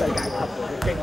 là giải pháp của cái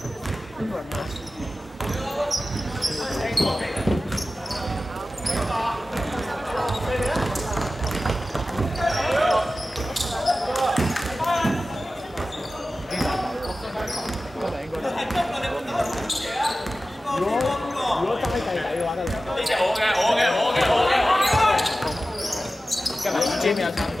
Jimmy, I.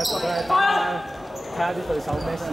誒，佢係睇下啲對手咩事，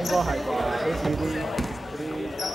應該係啩，好似啲嗰啲。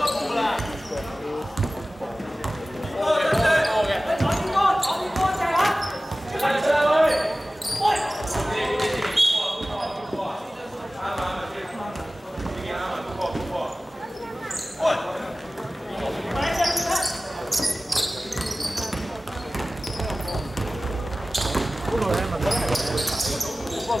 不過咧問題係，不過唔得。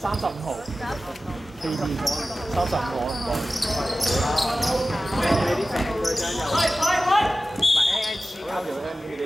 三十五號，K B 三十五。你啲成佢真有，唔係 A I G 交條 M P 你。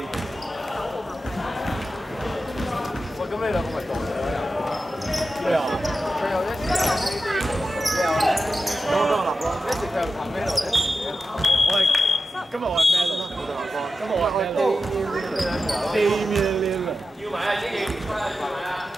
喂，咁你兩個咪撞咗又？咩啊？佢有一時你又咧，兩個立咯，一時佢又彈咩路，一時我係今日我係咩路？今日我係咩路？Damian Lillard。要埋啊，自己唔出啊，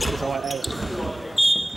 其實我係 Allen。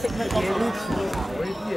識乜嘢呢條呢啲嘢？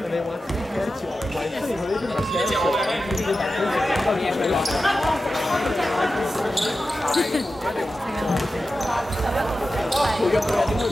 人哋話自己嘅一條圍，雖然佢呢啲唔係寫一條，但係佢係佢話。培養佢點會唔我呢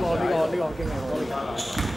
個呢個呢個經歷我都理解。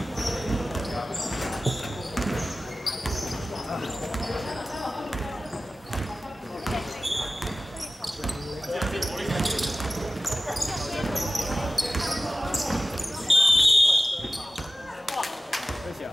咩時候？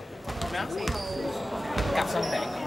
咩啊？夾心餅。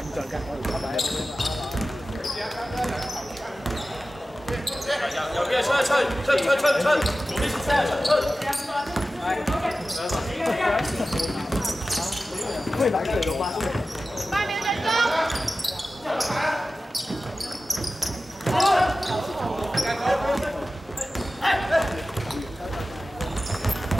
咁再跟我哋拜拜。右邊出出出出出出，左邊出出。歡迎大家嚟到巴士。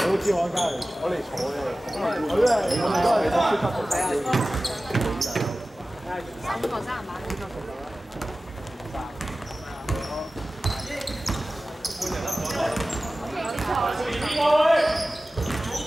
你好知我家嚟，嚟坐嘅。佢咧，我哋都係嚟到超級睇下。三個三十萬。邊個去？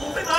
冇識打。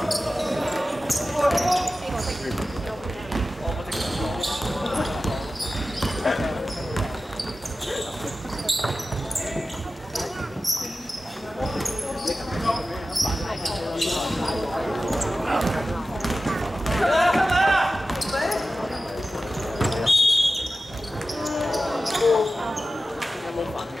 冇粉㗎？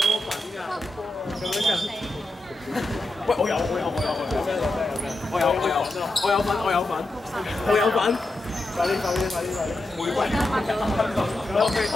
有冇粉㗎？咁樣㗎？喂，我有，我有，我有，我有咩？有咩？我有，我有，我有粉，我有粉，我有粉。快啲，快啲，快啲，快啲！玫瑰。我記得。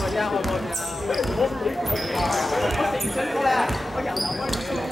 我呀，我我呀。我我成身過嚟啊！我人流開始嚟。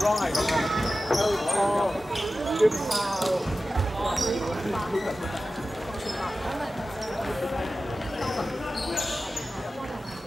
裝係咁樣。哦。要泡。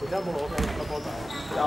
而家冇攞嘅，有冇袋？有。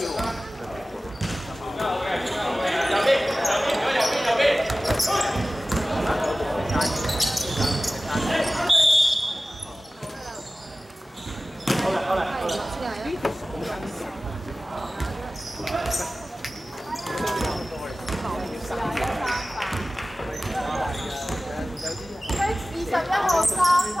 二十一號三飯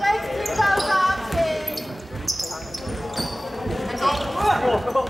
，X 接收三次。八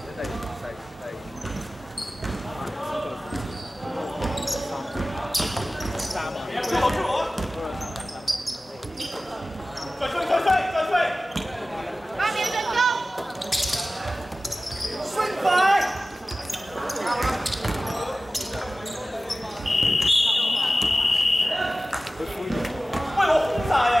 Messiah.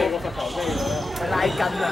射個射個罰球咩嘢咧？拉筋啊！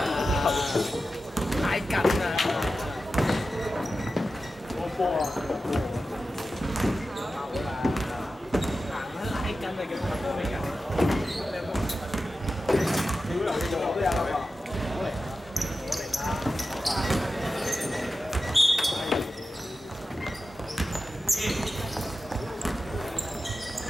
拉筋啊！我波啊！